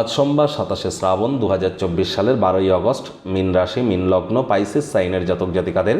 আজ সোমবার সাতাশে শ্রাবণ দু হাজার চব্বিশ সালের বারোই আগস্ট, মিন রাশি, মিন লগ্ন, পাইসিস সাইনের জাতক জাতিকাদের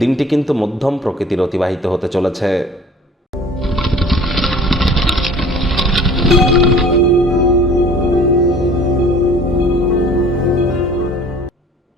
দিনটি কিন্তু মধ্যম প্রকৃতির অতিবাহিত হতে চলেছে।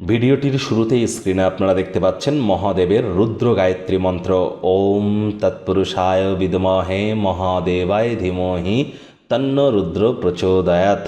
ভিডিওটির শুরুতেই স্ক্রিনে আপনারা দেখতে পাচ্ছেন মহাদেবের রুদ্র গায়ত্রী মন্ত্র। ওম তৎপুরুষায় বিদমহে মহাদেবায় ধীমহি তন্ন রুদ্র প্রচোদয়াত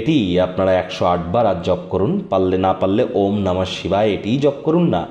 এটি আপনারা একশো আটবার আজ জপ করুন, পারলে না পারলে ওম নামা শিবায় এটিই জপ করুন না।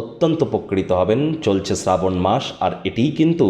অত্যন্ত উপকৃত হবেন, চলছে শ্রাবণ মাস, আর এটিই কিন্তু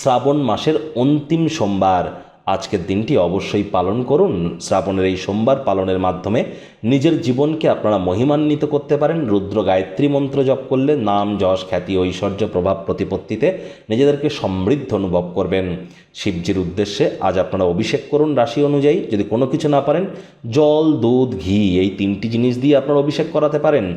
শ্রাবণ মাসের অন্তিম সোমবার। আজকের দিনটি অবশ্যই পালন করুন। শ্রাবণের এই সোমবার পালনের মাধ্যমে নিজের জীবনকে আপনারা মহিমান্বিত করতে পারেন। রুদ্র গায়ত্রী মন্ত্র জপ করলে নাম, যশ, খ্যাতি, ঐশ্বর্য, প্রভাব প্রতিপত্তিতে নিজেদেরকে সমৃদ্ধ অনুভব করবেন। শিবজির উদ্দেশ্যে আজ আপনারা অভিষেক করুন রাশি অনুযায়ী। যদি কোনো কিছু না পারেন, জল, দুধ, ঘি এই তিনটি জিনিস দিয়ে আপনারা অভিষেক করাতে পারেন।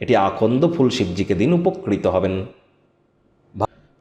এটি আকন্দ ফুল শিবজিকে দিন উপকৃত হবেন।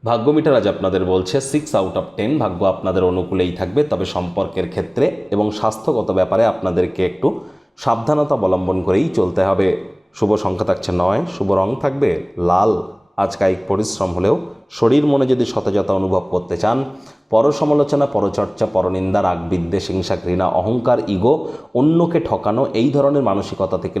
ভাগ্য মিটার আজ আপনাদের বলছে সিক্স আউট অফ টেন ভাগ্য আপনাদের অনুকূলেই থাকবে। তবে সম্পর্কের ক্ষেত্রে এবং স্বাস্থ্যগত ব্যাপারে আপনাদেরকে একটু সাবধানতা অবলম্বন করেই চলতে হবে। শুভ সংখ্যা থাকছে নয়, শুভ রং থাকবে লাল। আজ কায়িক পরিশ্রম হলেও শরীর মনে যদি সতেজতা অনুভব করতে চান পর সমালোচনা পরচর্চা, পরনিন্দা রাগ বিদ্বেষ হিংসা, ঘৃণা, অহংকার, ইগো, অন্যকে ঠকানো এই ধরনের মানসিকতা থেকে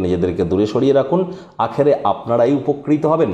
নিজেদেরকে দূরে সরিয়ে রাখুন। আখেরে আপনারাই উপকৃত হবেন।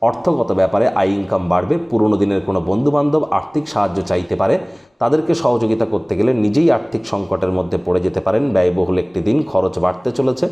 অর্থগত ব্যাপারে আয় ইনকাম বাড়বে, পুরনো দিনের কোনো বন্ধুবান্ধব আর্থিক সাহায্য চাইতে পারে। তাদেরকে সহযোগিতা করতে গেলে নিজেই আর্থিক সংকটের মধ্যে পড়ে যেতে পারেন। ব্যয়বহুল একটি দিন, খরচ বাড়তে চলেছে।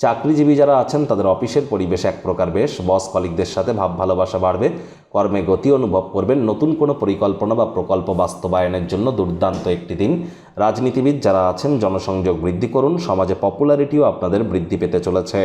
চাকরিজীবী যারা আছেন, তাদের অফিসের পরিবেশ এক প্রকার বেশ। বস কলিকদের সাথে ভাব ভালোবাসা বাড়বে। কর্মে গতি অনুভব করবেন। নতুন কোনো পরিকল্পনা বা প্রকল্প বাস্তবায়নের জন্য দুর্দান্ত একটি দিন। রাজনীতিবিদ যারা আছেন, জনসংযোগ বৃদ্ধি করুন। সমাজে পপুলারিটিও আপনাদের বৃদ্ধি পেতে চলেছে।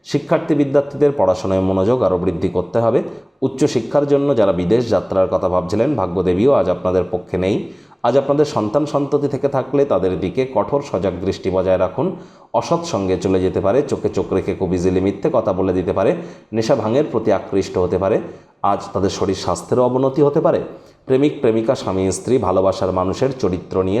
শিক্ষার্থী বিদ্যার্থীদের পড়াশোনায় মনোযোগ আরও বৃদ্ধি করতে হবে। উচ্চশিক্ষার জন্য যারা বিদেশ যাত্রার কথা ভাবছিলেন, ভাগ্যদেবীও আজ আপনাদের পক্ষে নেই। আজ আপনাদের সন্তান সন্ততি থেকে থাকলে তাদের দিকে কঠোর সজাগ দৃষ্টি বজায় রাখুন। অসৎ সঙ্গে চলে যেতে পারে, চোখে চোখ রেখে খুব ইজিলি মিথ্যে কথা বলে দিতে পারে, নেশা ভাঙের প্রতি আকৃষ্ট হতে পারে, আজ তাদের শরীর স্বাস্থ্যেরও অবনতি হতে পারে। প্রেমিক, প্রেমিকা, স্বামী, স্ত্রী, ভালোবাসার মানুষের চরিত্র নিয়ে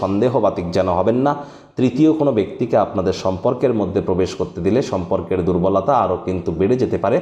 সন্দেহবাতিক যেন হবেন না। তৃতীয় কোনো ব্যক্তিকে আপনাদের সম্পর্কের মধ্যে প্রবেশ করতে দিলে সম্পর্কের দুর্বলতা আরও কিন্তু বেড়ে যেতে পারে।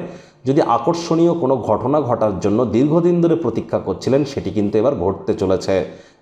যদি আকর্ষণীয় কোনো ঘটনা ঘটার জন্য দীর্ঘদিন ধরে প্রতীক্ষা করছিলেন, সেটি কিন্তু এবার ঘটতে চলেছে,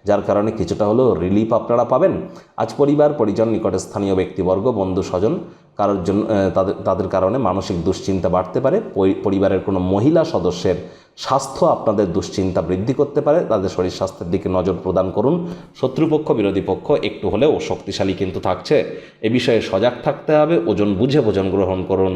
যার কারণে কিছুটা হলেও রিলিফ আপনারা পাবেন। আজ পরিবার, পরিজন, নিকটস্থানীয় ব্যক্তিবর্গ বন্ধু স্বজন কারোর জন্য তাদের তাদের কারণে মানসিক দুশ্চিন্তা বাড়তে পারে, পরিবারের কোনো মহিলা সদস্যের স্বাস্থ্য আপনাদের দুশ্চিন্তা বৃদ্ধি করতে পারে, তাদের শরীর স্বাস্থ্যের দিকে নজর প্রদান করুন। শত্রুপক্ষ, বিরোধী পক্ষ, একটু হলেও শক্তিশালী কিন্তু থাকছে। এ বিষয়ে সজাগ থাকতে হবে, ওজন বুঝে ভোজন গ্রহণ করুন।